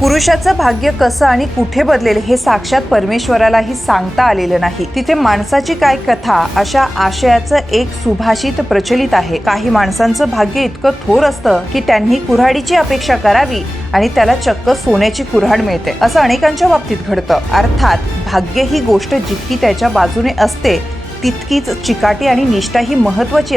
पुरुषाचं भाग्य कसं आणि कुठे बदलेल हे साक्षात परमेश्वरालाही सांगता आलेलं नाही. तिथे माणसाची काय कथा अशा आशयाचं एक सुभाषित प्रचलित आहे. काही माणसांचं भाग्य इतकं थोर असतं की त्यांनी कुऱ्हाडीची अपेक्षा करावी आणि त्याला चक्क सोन्याची कुऱ्हाड मिळते. असं अनेकांच्या बाबतीत घडतं. अर्थात भाग्य ही गोष्ट जितकी त्याच्या बाजूने असते तितकीच चिकाटी आणि निष्ठा ही महत्वाची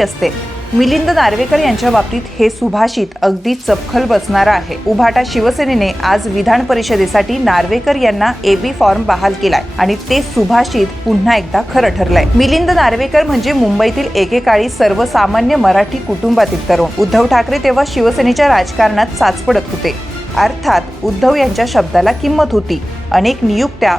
असते. मिलिंद नार्वेकर यांच्या बाबतीत हे सुभाषित अगदी चपखल बसणारं आहे. उभाटा शिवसेनेने आज विधान परिषदेसाठी नार्वेकर यांना एबी फॉर्म बहाल केलाय आणि ते सुभाषित पुन्हा एकदा खरं ठरलंय. मिलिंद नार्वेकर म्हणजे मुंबईतील एकेकाळी सर्वसामान्य मराठी कुटुंबातील तरुण. उद्धव ठाकरे तेव्हा शिवसेनेच्या राजकारणात साचपडत होते. अर्थात उद्धव यांच्या शब्दाला किंमत होती. अनेक नियुक्त्या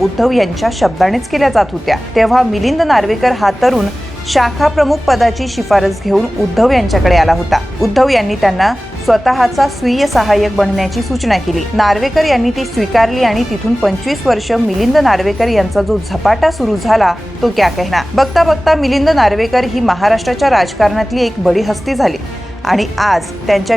उद्धव यांच्या शब्दानेच केल्या जात होत्या. तेव्हा मिलिंद नार्वेकर हा तरुण शाखा प्रमुख पदाची शिफारस घेऊन उद्धव यांच्याकडे आला होता. उद्धव यांनी त्यांना स्वतःचा स्वीय सहाय्यक बनण्याची सूचना केली. नार्वेकर यांनी ती स्वीकारली आणि तिथून पंचवीस वर्ष मिलिंद नार्वेकर यांचा जो झपाटा सुरू झाला तो क्या कहना. बघता बघता मिलिंद नार्वेकर ही महाराष्ट्राच्या राजकारणातली एक बडी हस्ती झाली. आणि आज त्यांच्या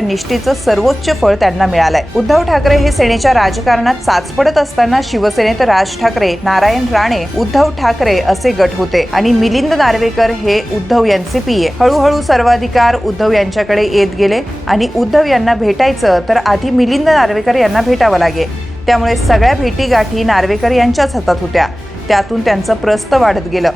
निष्ठेचं सर्वोच्च फळ त्यांना मिळालंय. उद्धव ठाकरे हे सेनेच्या राजकारणात चाचपडत असताना शिवसेनेत राज ठाकरे नारायण राणे उद्धव ठाकरे असे गट होते आणि मिलिंद नार्वेकर हे उद्धव यांचे पीए हळूहळू सर्वाधिकार उद्धव यांच्याकडे येत गेले आणि उद्धव यांना भेटायचं तर आधी मिलिंद नार्वेकर यांना भेटावं लागेल. त्यामुळे सगळ्या भेटी गाठी नार्वेकर यांच्याच हातात होत्या. त्यातून त्यांचं प्रस्त वाढत गेलं.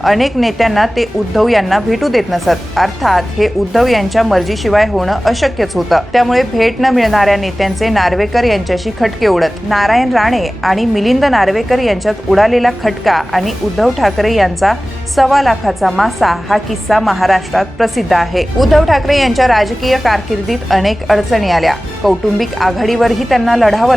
अनेक नेत्यांना ते उद्धव यांना भेटू देत नसत. अर्थात हे उद्धव यांच्या मर्जीशिवाय होणं अशक्यच होतं. त्यामुळे भेट न मिळणाऱ्या नेत्यांचे नार्वेकर यांच्याशी खटके उडत. नारायण राणे आणि मिलिंद नार्वेकर यांच्यात उडालेला खटका आणि उद्धव ठाकरे यांचा सव्वा लाखाचा मासा हा किस्सा महाराष्ट्रात प्रसिद्ध आहे. उद्धव ठाकरे यांच्या राजकीय कारकिर्दीत अनेक अडचणी आल्या. कौटुंबिक आघाडीवरही त्यांना लढावं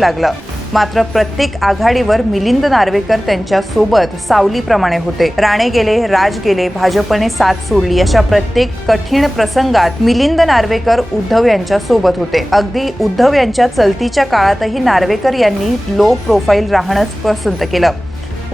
लागलं. मात्र प्रत्येक आघाडीवर मिलिंद नार्वेकर त्यांच्यासोबत सावलीप्रमाणे होते. राणे गेले राज गेले भाजपने साथ सोडली अशा प्रत्येक कठीण प्रसंगात मिलिंद नार्वेकर उद्धव यांच्या सोबत होते. अगदी उद्धव यांच्या चलतीच्या काळातही नार्वेकर यांनी लो प्रोफाईल राहणंच पसंत केलं.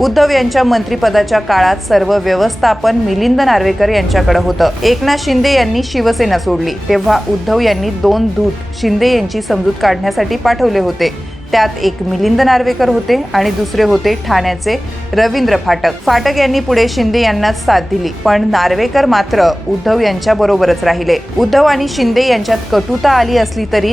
उद्धव यांच्या मंत्रिपदाच्या काळात सर्व व्यवस्थापन मिलिंद नार्वेकर यांच्याकडे होतं. एकनाथ शिंदे यांनी शिवसेना सोडली. तेव्हा उद्धव यांनी दोन दूत शिंदे यांची समजूत काढण्यासाठी पाठवले होते. त्यात एक मिलिंद नार्वेकर होते आणि दुसरे होते ठाण्याचे रवींद्र फाटक. फाटक यांनी पुढे शिंदे यांनाच साथ दिली पण नार्वेकर मात्र उद्धव यांच्या बरोबरच राहिले. उद्धव आणि शिंदे यांच्यात कटुता आली असली तरी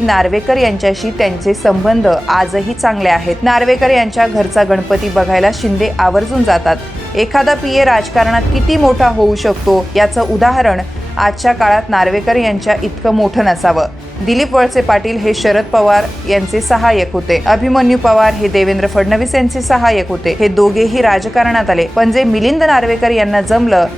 नार्वेकर यांच्याशी त्यांचे संबंध आजही चांगले आहेत. नार्वेकर यांच्या घरचा गणपती बघायला शिंदे आवर्जून जातात. एखादा पीए राजकारणात किती मोठा होऊ शकतो याचं उदाहरण आजच्या काळात नार्वेकर यांच्या इतकं मोठं नसावं. दिलीप वळसे पाटील हे शरद पवार यांचे सहाय्यक होते. अभिमन्यू पवार हे देवेंद्र फडणवीस यांचे सहाय्यक होते. हे दोघेही राजकारणात आले. पण जे मिलिंद नार्वेकर यांना जमलं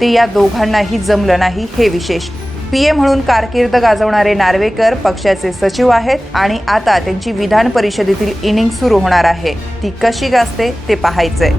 ते या दोघांनाही जमलं नाही हे विशेष. पीए म्हणून कारकीर्द गाजवणारे नार्वेकर पक्षाचे सचिव आहेत आणि आता त्यांची विधान परिषदेतील इनिंग सुरू होणार आहे. ती कशी गाजते ते पाहायचंय.